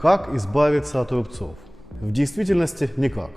Как избавиться от рубцов? В действительности никак.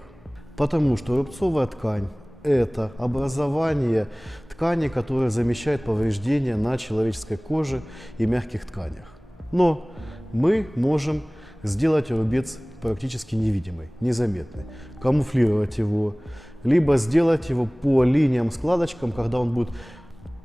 Потому что рубцовая ткань – это образование ткани, которое замещает повреждения на человеческой коже и мягких тканях. Но мы можем сделать рубец практически невидимый, незаметный, камуфлировать его, либо сделать его по линиям, складочкам, когда он будет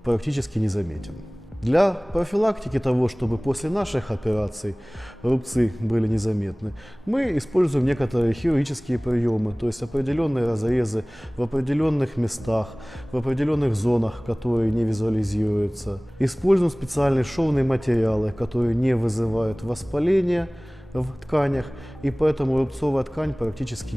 практически незаметен. Для профилактики того, чтобы после наших операций рубцы были незаметны, мы используем некоторые хирургические приемы, то есть определенные разрезы в определенных местах, в определенных зонах, которые не визуализируются. Используем специальные шовные материалы, которые не вызывают воспаления в тканях, и поэтому рубцовая ткань практически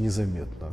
незаметна.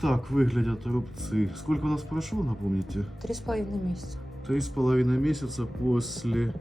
Так выглядят рубцы. Сколько у нас прошло, напомните? Три с половиной месяца. Три с половиной месяца после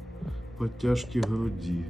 подтяжки груди.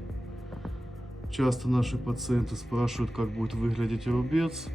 Часто наши пациенты спрашивают, как будет выглядеть рубец.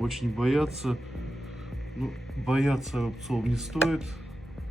Очень боятся. Ну, бояться рубцов не стоит.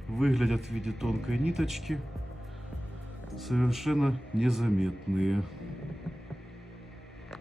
Выглядят в виде тонкой ниточки. Совершенно незаметные.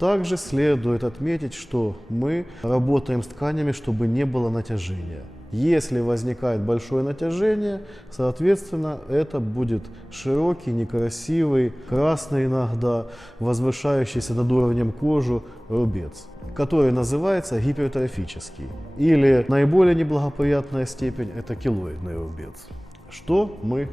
Также следует отметить, что мы работаем с тканями, чтобы не было натяжения. Если возникает большое натяжение, соответственно, это будет широкий, некрасивый, красный иногда, возвышающийся над уровнем кожи рубец, который называется гипертрофический. Или наиболее неблагоприятная степень – это килоидный рубец. Что мы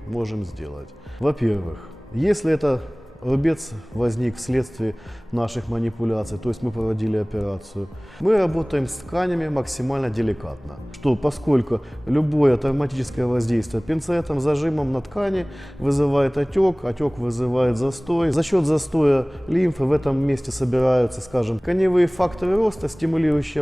можем сделать? Во-первых, если это рубец возник вследствие наших манипуляций, то есть мы проводили операцию. Мы работаем с тканями максимально деликатно, что поскольку любое травматическое воздействие пинцетом, зажимом на ткани вызывает отек, отек вызывает застой. За счет застоя лимфы в этом месте собираются, скажем, коневые факторы роста, стимулирующие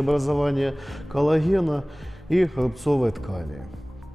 образование коллагена и рубцовой ткани.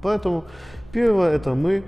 Поэтому первое это мы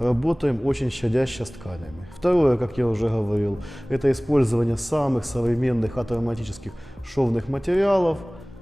работаем очень щадяще с тканями. Второе, как я уже говорил, это использование самых современных атравматических шовных материалов,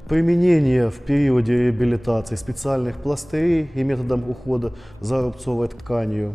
применение в периоде реабилитации специальных пластырей и методом ухода за рубцовой тканью.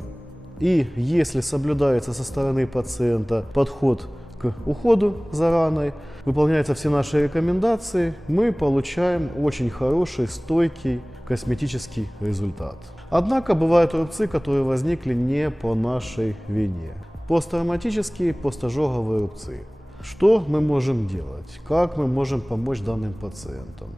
И если соблюдается со стороны пациента подход к уходу за раной, выполняются все наши рекомендации, мы получаем очень хороший, стойкий косметический результат. Однако бывают рубцы, которые возникли не по нашей вине. Посттравматические постожоговые рубцы. Что мы можем делать? Как мы можем помочь данным пациентам?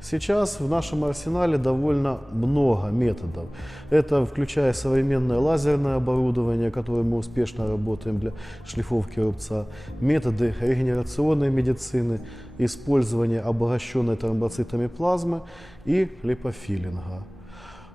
Сейчас в нашем арсенале довольно много методов. Это включая современное лазерное оборудование, которое мы успешно работаем для шлифовки рубца, методы регенерационной медицины, использование обогащенной тромбоцитами плазмы и липофилинга.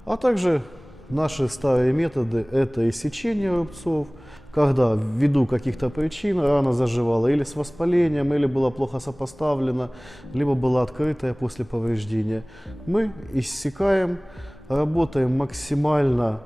А также наши старые методы – это иссечение рубцов, когда ввиду каких-то причин рана заживала или с воспалением, или была плохо сопоставлена, либо была открытая после повреждения. Мы иссекаем, работаем максимально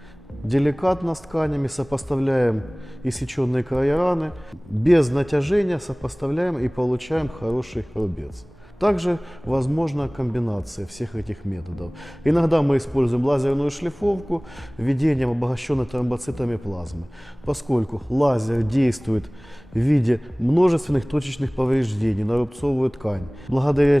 деликатно с тканями, сопоставляем иссеченные края раны, без натяжения сопоставляем и получаем хороший рубец. Также возможна комбинация всех этих методов. Иногда мы используем лазерную шлифовку введением обогащенной тромбоцитами плазмы, поскольку лазер действует в виде множественных точечных повреждений на рубцовую ткань, благодаря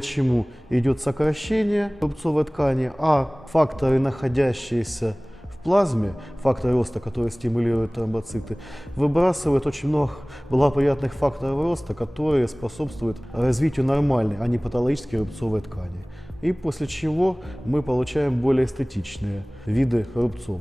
чему идет сокращение рубцовой ткани, а факторы, находящиеся плазме, фактор роста, который стимулирует тромбоциты, выбрасывает очень много благоприятных факторов роста, которые способствуют развитию нормальной, а не патологической рубцовой ткани. И после чего мы получаем более эстетичные виды рубцов.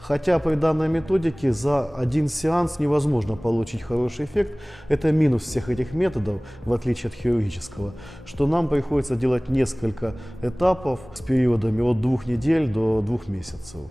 Хотя при данной методике за один сеанс невозможно получить хороший эффект. Это минус всех этих методов, в отличие от хирургического, что нам приходится делать несколько этапов с периодами от двух недель до двух месяцев.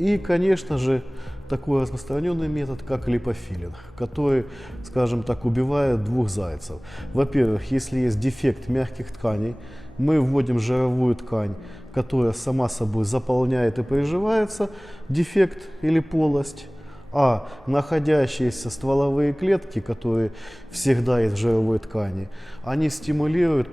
И, конечно же, такой распространенный метод, как липофилинг, который, скажем так, убивает двух зайцев. Во-первых, если есть дефект мягких тканей, мы вводим жировую ткань, которая сама собой заполняет и приживается дефект или полость а находящиеся стволовые клетки, которые всегда есть в жировой ткани, они стимулируют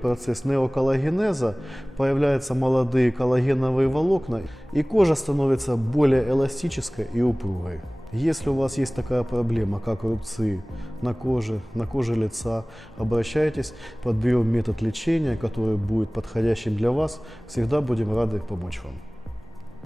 процесс неоколлагенеза, появляются молодые коллагеновые волокна, и кожа становится более эластической и упругой. Если у вас есть такая проблема, как рубцы на коже, на коже лица, обращайтесь, подберем метод лечения, который будет подходящим для вас. Всегда будем рады помочь вам.